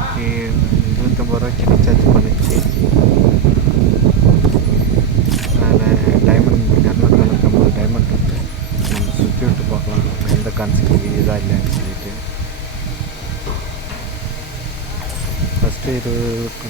இன்னைக்கு இருபத்தொம்பது ரூபாய்க்கு ரீசார்ஜ் பண்ணிச்சு அதில் டைமண்ட் இரநூத்தி தொண்ணூத்தொம்பது டைமண்ட் இருக்கு நம்ம சுற்றி விட்டு பார்க்கலாம் எந்த கான்செப்ட் இதா இல்லைன்னு சொல்லிட்டு ஃபஸ்ட்டு இது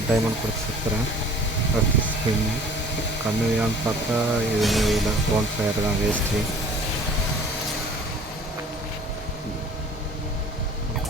டைமண்ட் கொடுத்துருக்குறேன் ஃபஸ்ட்டு ஸ்பின்னு கண்ணு வேணான்னு பார்த்தா எதுவுமே இல்லை ஃபோன் ஃபயர் தான் வேஸ்ட்டு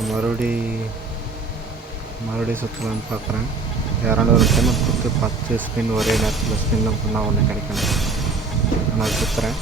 மறுபடி மறுபடியும் சுற்றலான்னு பார்க்குறேன். இரநூறு டைம் கொடுத்து பத்து ஸ்பின் ஒரே நேரத்தில் ஸ்பின் பண்ணால் ஒன்று கிடைக்கணும் நான் சுற்றுறேன்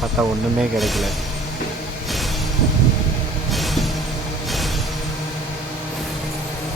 பார்த்தா ஒன்றுமே கிடைக்கல.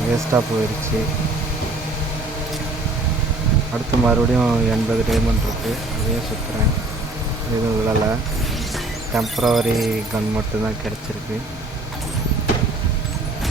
வேஸ்ட்டாக போயிடுச்சு அடுத்து மறுபடியும் எண்பது டைமண்ட் இருக்குது அதையும் சுற்றுறேன் எதுவும் விழலை. டெம்ப்ரவரி கன் மட்டும்தான் கிடச்சிருக்கு.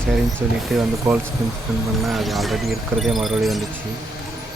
சரின்னு சொல்லிட்டு வந்து கோல் ஸ்பின் ஸ்பின் பண்ணேன் அது ஆல்ரெடி இருக்கிறதே மறுபடியும் வந்துச்சு.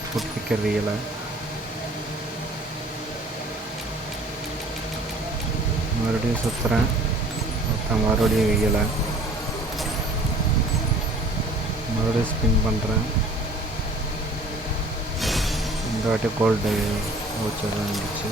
ஃபுட் பிக்கர் ரியலை மறுபடியும் சுற்றுறேன் மறுபடியும் வியலை மறுபடியும் ஸ்பின் பண்ணுறேன் இந்த வாட்டி கோல்டு வச்சர் தான் இருந்துச்சு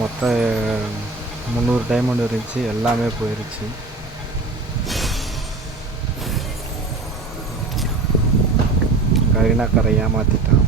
மொத்தம் முந்நூறு டைமண்ட் இருந்துச்சு எல்லாமே போயிருச்சு. கரீனா கரை ஏமாற்றிட்டான்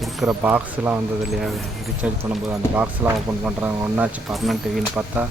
இருக்கிற பாக்ஸ்லாம் வந்தது இல்லையா? ரீசார்ஜ் பண்ணும்போது அந்த பாக்ஸ்லாம் ஓப்பன் பண்ணுறாங்க ஒன்றாச்சு பர்மனெண்ட் டிவின்னு பார்த்தா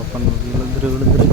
ஓப்பன் விழுந்துரு விழுந்துரு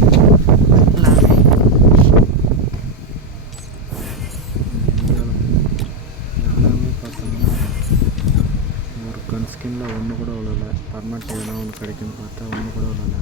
எல்லாமே பார்த்தோம்னா கன் ஸ்கின்னில் ஒன்று கூட விழலை. பர்மனெண்ட் எதனா ஒன்று கிடைக்குன்னு பார்த்தா ஒன்று கூட விழலை.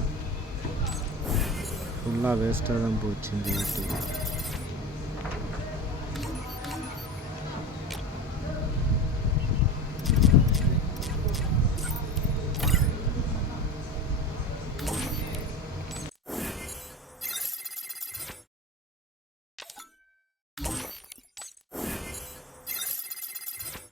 ஃபுல்லாக வேஸ்ட்டாக தான் போச்சு இந்த வாட்டி